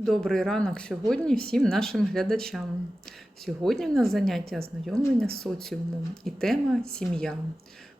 Добрий ранок сьогодні всім нашим глядачам. Сьогодні в нас заняття ознайомлення з соціумом і тема сім'я.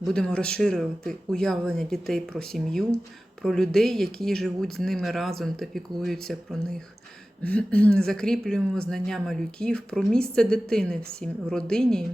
Будемо розширювати уявлення дітей про сім'ю, про людей, які живуть з ними разом та піклуються про них. Закріплюємо знання малюків про місце дитини в сім- в родині,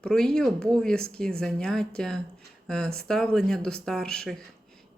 про її обов'язки, заняття, е, ставлення до старших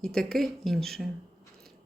і таке інше.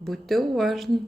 Будьте уважні!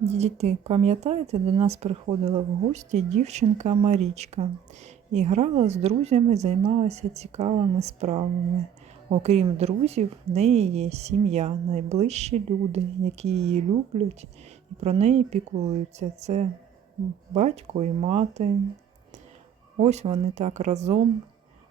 Діти, пам'ятаєте, до нас приходила в гості дівчинка Марічка і грала з друзями, займалася цікавими справами. Окрім друзів, в неї є сім'я, найближчі люди, які її люблять і про неї піклуються. Це батько і мати. Ось вони так разом,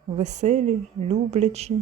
веселі, люблячі.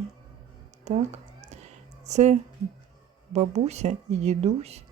Так? Це бабуся і дідусь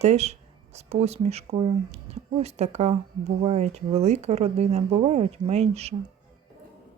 теж з посмішкою. Ось така бувають велика родина, бувають менша.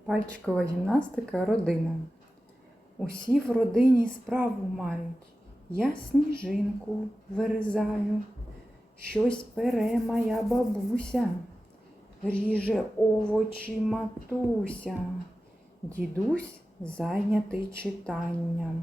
Пальчикова гімнастика родина. Усі в родині справу мають. Я сніжинку вирізаю, щось пере моя бабуся, ріже овочі матуся, дідусь зайнятий читанням.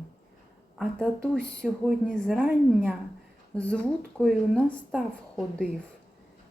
А татусь сьогодні зрання з вудкою на став ходив,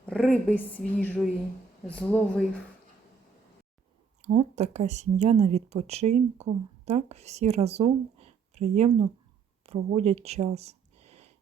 риби свіжої зловив. От така сім'я на відпочинку. Так, всі разом приємно проводять час.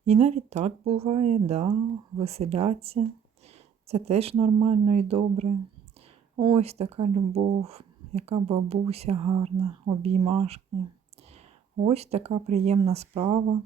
І навіть так буває, да, веселяться. Це теж нормально і добре. Ось така любов, яка бабуся гарна, обіймашки. Ось така приємна справа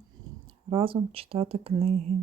разом читати книги.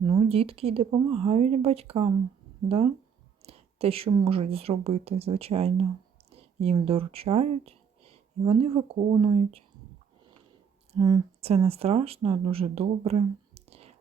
Ну, дітки й допомагають батькам, да? те, що можуть зробити, звичайно. Їм доручають і вони виконують. Це не страшно, дуже добре.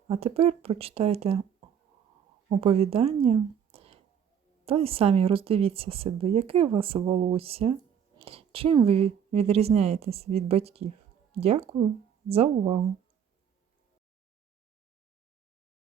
А тепер прочитайте оповідання та й самі роздивіться себе, яке у вас волосся, чим ви відрізняєтесь від батьків. Дякую за увагу!